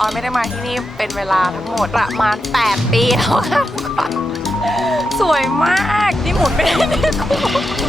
ออยไม่ได้มาที่นี่เป็นเวลาทั้งหมดประมาณ 8 ปีแล้วค่ะทุกคนสวยมากนี่หมุนไปได้เนี่ย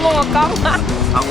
งงกับกล้องอะเอา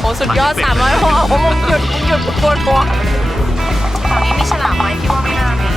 โอ้สุดยอด300พอโอ้มึงหยุดมึงหยุดกูปวดหัวตอนนี้มีฉลามไหมพี่ว่าไม่น่ามี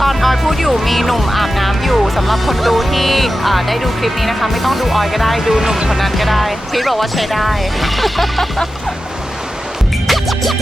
ตอนออยพูดอยู่มีหนุ่มอาบน้ำอยู่สำหรับคนดูที่อ่าได้ดูคลิปนี้นะคะ ไม่ต้องดูออยก็ได้ดูหนุ่มคนนั้นก็ได้พีทบอกว่าใช้ได้ Hello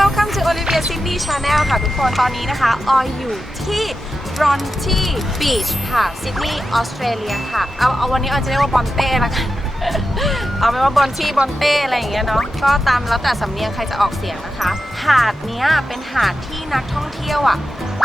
welcome to Olivia Sydney Channel ค่ะทุกคน ตอนนี้นะคะ ออยอยู่ที่ Bronte Beach ค่ะซิดนีย์ออสเตรเลียค่ะ เอาเอาวันนี้ออยจะเรียกว่าบอนเต้ละกัน เอาเป็นว่าบอนที่บอนเต้อะไรอย่างเงี้ยเนาะก็ตามแล้วแต่สำเนียงใครจะออกเสียงนะคะ หาดเนี้ยเป็นหาดที่นักท่องเที่ยวอะ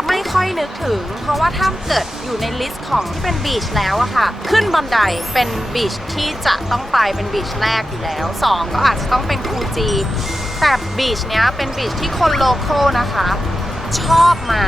ไม่ค่อยนึกถึง เพราะว่าถ้าเกิดอยู่ในลิสต์ของที่เป็นบีชแล้วอะค่ะ ขึ้นบันไดเป็นบีชที่จะต้องไปเป็นบีชแรกอยู่แล้ว 2 ก็อาจจะต้องเป็นคูจีแต่บีชเนี้ยเป็นบีชที่คนโลโก้นะคะ ชอบมา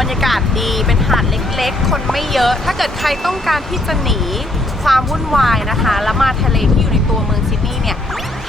บรรยากาศดีเป็นหาดเล็กๆ คนไม่เยอะ ถ้าเกิดใครต้องการที่จะหนีความวุ่นวายนะคะ แล้วมาทะเลที่อยู่ในตัวเมืองซิดนีย์เนี่ย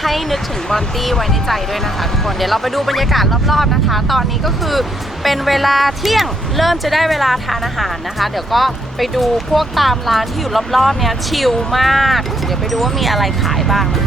ให้นึกถึงบอนตี้ไว้ในใจด้วยนะคะทุกคนเดี๋ยวเราไปดูบรรยากาศรอบๆนะคะ ตอนนี้ก็คือเป็นเวลาเที่ยงเริ่มจะได้เวลาทานอาหารนะคะ เดี๋ยวก็ไปดูพวกตามร้านที่อยู่รอบๆเนี่ยชิลมาก เดี๋ยวไปดูว่ามีอะไรขายบ้างนะคะ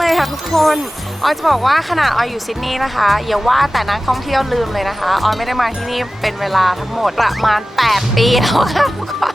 เลยค่ะทุกคนออยจะบอกว่าขนาดออยอยู่ซิดนีย์นะคะอย่าว่าแต่นักท่องเที่ยวลืมเลยนะคะออยไม่ได้มาที่นี่เป็นเวลาทั้งหมดประมาณ 8 ปีแล้วค่ะทุกคน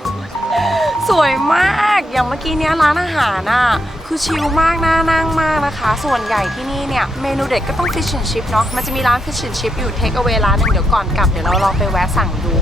สวยมากอย่างเมื่อกี้เนี้ยร้านอาหารน่ะคือชิลมากน่านั่งมากนะคะ ส่วนใหญ่ที่นี่เนี่ยเมนูเด็ดก็ต้อง fish and chip เนาะมันจะมีร้าน fish and chip อยู่ take away ร้านหนึ่งเดี๋ยวก่อนกลับเดี๋ยวเราลองไปแวะสั่งดู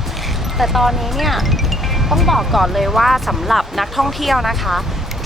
แต่ตอนนี้เนี่ยต้องบอกก่อนเลยว่าสำหรับนักท่องเที่ยวนะคะ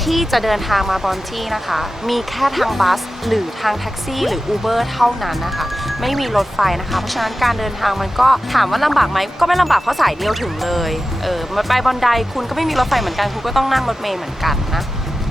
ที่จะเดินทางมาบอนที่นะคะ มีแค่ทางบัส หรือทางแท็กซี่ หรืออูเบอร์เท่านั้นนะคะ ไม่มีรถไฟนะคะ เพราะฉะนั้นการเดินทางมันก็ถามว่าลำบากไหมก็ไม่ลำบากเพราะสายเดียวถึงเลยเออมาไปบอนไดคุณก็ไม่มีรถไฟเหมือนกันคุณก็ต้องนั่งรถเมล์เหมือนกันนะ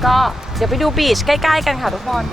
ก็เดี๋ยวไปดูบีชใกล้ ๆ กันค่ะทุกคน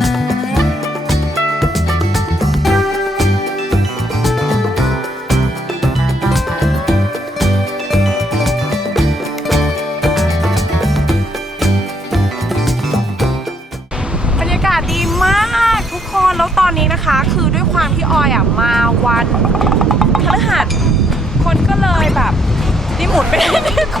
นี่หมุนไปได้เนี่ยกู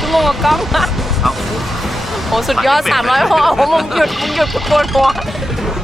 กูงงกับกล้องอะเอา โอ้สุดยอด300พอโอ้มึงหยุดมึงหยุดกูปวดหัว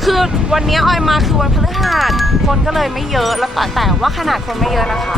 คือวันนี้ออยมาคือวันพฤหัสคนก็เลยไม่เยอะแล้วแต่แต่ว่าขนาดคนไม่เยอะนะคะ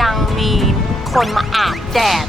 ยังมีคนมาอาบแดด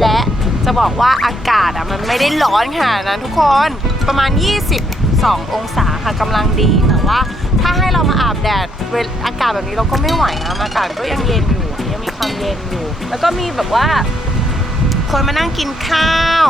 และจะบอกว่าอากาศอะมันไม่ได้ร้อนขนาดนั้นทุกคนประมาณ 22 องศาค่ะกำลังดีแต่ว่า ถ้าให้เรามาอาบแดดเวลอากาศแบบนี้เราก็ไม่ไหวนะอากาศก็ยังเย็นอยู่ยัง มีความเย็นอยู่ แล้วก็มีแบบว่าคนมานั่งกินข้าว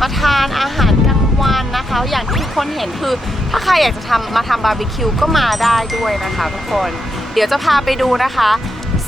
มาทานอาหารกลางวันนะคะ อย่างที่ทุกคนเห็นคือ ถ้าใครอยากจะทำมาทำบาร์บีคิวก็มาได้ด้วยนะคะ ทุกคน เดี๋ยวจะพาไปดูนะคะ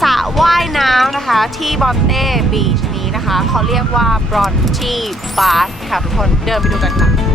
สระว่ายน้ำนะคะที่บอนเต้บีชนี้นะคะ เขาเรียกว่าบรอนทีบาร์ค่ะทุกคนเดินไปดูกันค่ะ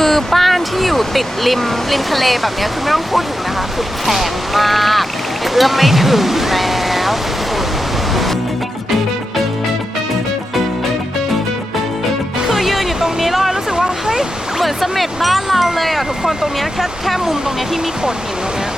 คือบ้านที่อยู่ติดริมริมทะเลแบบเนี้ยคือไม่ต้องพูดถึงนะคะ คือแพงมากเอื้อมไม่ถึงแล้วคือยืนอยู่ตรงนี้แล้วรู้สึกว่าเฮ้ยเหมือนเสม็ดบ้านเราเลยอะทุกคนตรงเนี้ยแค่แค่มุมตรงเนี้ยที่มีโขดหินตรงเนี้ย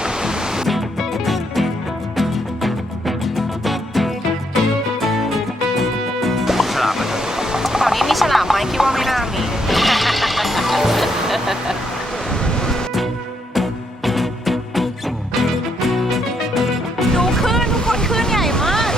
ดูคลื่นทุกคนคลื่นใหญ่มาก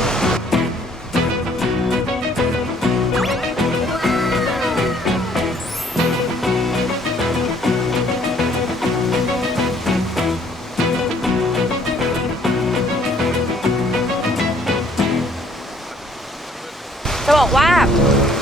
จะบอกว่า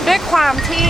ด้วยความที่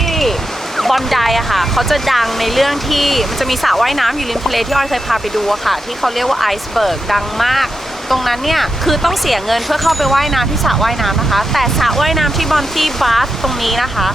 บอนไดอะค่ะเขาจะดังในเรื่องที่มันจะมีสระว่ายน้ำอยู่ริมทะเลที่อ้อยเคยพาไปดูอะค่ะ ที่เขาเรียกว่าไอซ์เบิร์กดังมาก ตรงนั้นเนี่ยคือต้องเสียเงินเพื่อเข้าไปว่ายน้ำที่สระว่ายน้ำนะคะ แต่สระว่ายน้ำที่บอนที่บาสตรงนี้นะคะ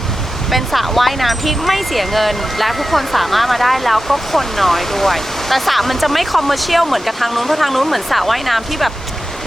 เป็นสระว่ายน้ำที่ไม่เสียเงิน และทุกคนสามารถมาได้แล้วก็คนน้อยด้วย แต่สระมันจะไม่คอมเมอร์เชียลเหมือนกับทางนู้นเพราะทางนู้นเหมือนสระว่ายน้ำที่แบบ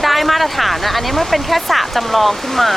ได้มาตรฐานนะอันนี้มันเป็นแค่สระจำลองขึ้นมา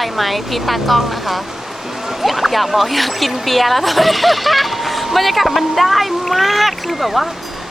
อะไรไหมพีตากล้องนะคะ อยากอยากบอกอยากกินเบียร์แล้วตอนนี้ บรรยากาศมันได้มากคือแบบว่า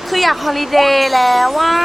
คืออยากฮอลิเดย์แล้วว่า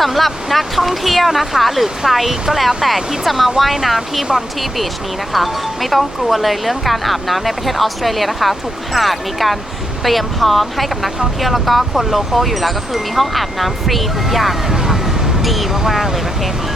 สำหรับนักท่องเที่ยวนะคะ หรือใครก็แล้วแต่ที่จะมาว่ายน้ำที่บอนทีบีชนี้นะคะ ไม่ต้องกลัวเลยเรื่องการอาบน้ำในประเทศออสเตรเลียนะคะ ทุกหาดมีการเตรียมพร้อมให้กับนักท่องเที่ยวแล้วก็คนโลโก้อยู่แล้วก็คือมีห้องอาบน้ำฟรีทุกอย่างเลยนะคะดีมากๆเลยประเทศนี้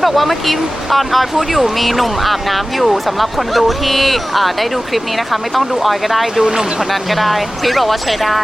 ทบอกว่าเมื่อกี้ตอนออยพูดอยู่มีหนุ่มอาบน้ำอยู่สำหรับคนดูที่อ่าได้ดูคลิปนี้นะคะ ไม่ต้องดูออยก็ได้ดูหนุ่มคนนั้นก็ได้พีทบอกว่าใช้ได้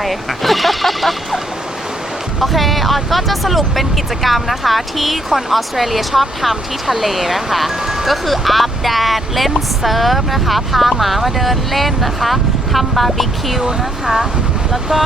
โอเคออยก็จะสรุปเป็นกิจกรรมนะคะ ที่คนออสเตรเลียชอบทำที่ทะเลนะคะ ก็คืออาบแดดเล่นเซิร์ฟนะคะ พาหมามาเดินเล่นนะคะทำบาร์บีคิวนะคะแล้วก็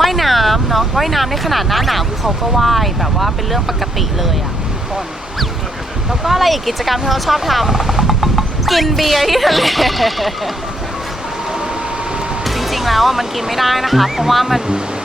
ว่ายน้ำเนาะว่ายน้ำในขนาดหน้าหนาวคือเขาก็ว่ายแบบว่าเป็นเรื่องปกติเลยอะทุกคน แล้วก็อะไรอีกกิจกรรมที่เขาชอบทำกินเบียร์ที่ทะเลจริงๆแล้วอะมันกินไม่ได้นะคะ เพราะว่ามัน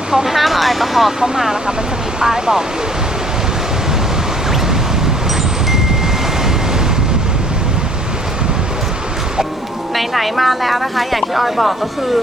เขาห้ามเอาแอลกอฮอล์เข้ามานะคะ มันจะมีป้ายบอกอยู่ ไหนๆมาแล้วนะคะ อย่างที่ออยบอกก็คือ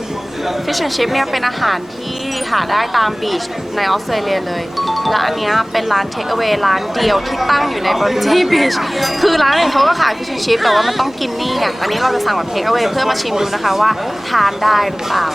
Fish and Chip เนี่ยเป็นอาหารที่หาได้ตามบีชในออสเตรเลียเลย และอันเนี้ยเป็นร้าน Take Away ร้านเดียวที่ตั้งอยู่ในบนที่บีชคือร้านอื่นเขาก็ขาย Fish and Chip แต่ว่ามันต้องกินนี่ไงอันนี้เราจะสั่งแบบ Take Away เพื่อมาชิมดูนะคะว่าทานได้หรือเปล่า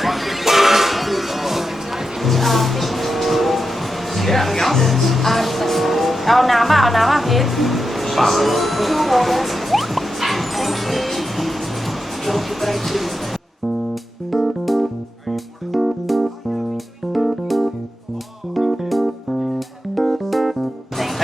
เอาน้ำอะเอาน้ำอะพีทๆ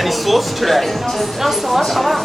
Any sauce today? no sauce เอาป่ะ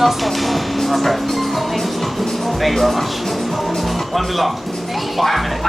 no sauce Okay. Thank you very much. One below. Five minutes.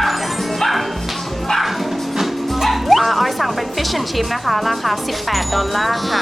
อ่าออยสั่งเป็น fish and chip นะคะ ราคา 18 ดอลลาร์ค่ะ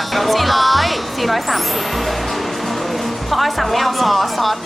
400 430เพราะออยสั่งไม่เอาซอสซอส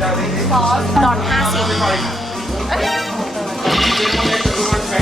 ซอสดอน50เอ้ย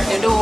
เดี๋ยวดู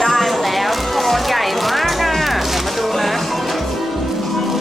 ได้มาแล้วทุกคนใหญ่มากอะ เดี๋ยวมาดูนะ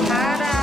ทาดา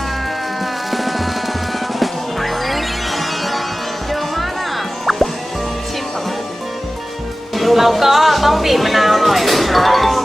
เยอะมากอะ ชิมก่อนเราก็ต้องบีบมะนาวหน่อยนะคะ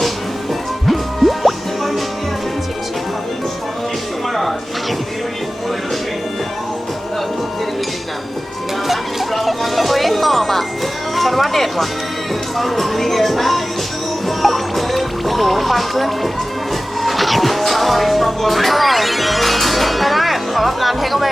เฮ้ยตอบอะ ฉันว่าเด็ดว่ะ โอ้โหควันขึ้นอร่อยใช้ได้สำหรับร้านเทคเว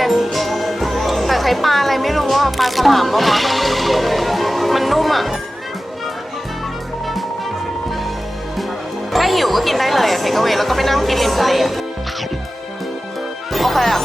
แต่ใช้ปลาอะไรไม่รู้ว่าปลาฉลามปะวะมันนุ่มอะ ถ้าหิวก็กินได้เลยอะเทคเวแล้วก็ไปนั่งกินริมทะเลอะโอเคอะ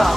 ต่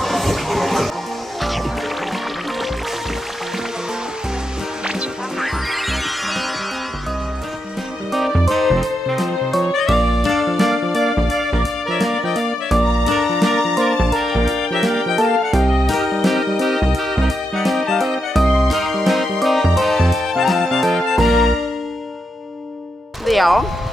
เดี๋ยว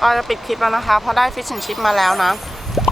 เราจะปิดคลิปแล้วนะคะ เพราะได้ฟิชชั่นชิพมาแล้วนะ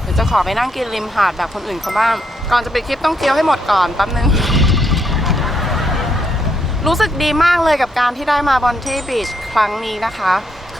เดี๋ยวจะขอไปนั่งกินริมหาดแบบคนอื่นเขาบ้าง ก่อนจะปิดคลิปต้องเคี้ยวให้หมดก่อนแป๊บนึง รู้สึกดีมากเลยกับการที่ได้มาบอนที่บีชครั้งนี้นะคะ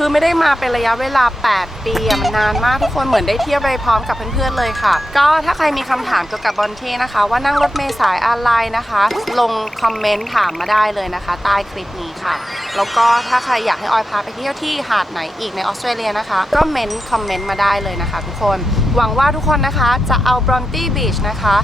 คือไม่ได้มาเป็นระยะเวลา 8 ปีอะมันนานมากทุกคนเหมือนได้เที่ยวไปพร้อมกับเพื่อนๆเลยค่ะ ก็ถ้าใครมีคำถามเกี่ยวกับบอนที่นะคะ ว่านั่งรถเมล์สายอะไรนะคะ ลงคอมเมนต์ถามมาได้เลยนะคะ ใต้คลิปนี้ค่ะ แล้วก็ถ้าใครอยากให้ออยพาไปเที่ยวที่หาดไหนอีกในออสเตรเลียนะคะ ก็เมนต์คอมเมนต์มาได้เลยนะคะ ทุกคนหวังว่าทุกคนนะคะจะเอาบรอนตี้บีชนะคะ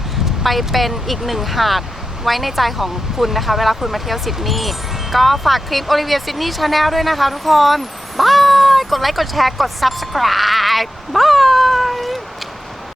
ไปเป็นอีกหนึ่งหาดไว้ในใจของคุณนะคะ เวลาคุณมาเที่ยวซิดนีย์ ก็ฝากคลิปโอลิเวียซิดนีย์ชาแนลด้วยนะคะทุกคน บาย กดไลค์ กดแชร์ กด Subscribe บาย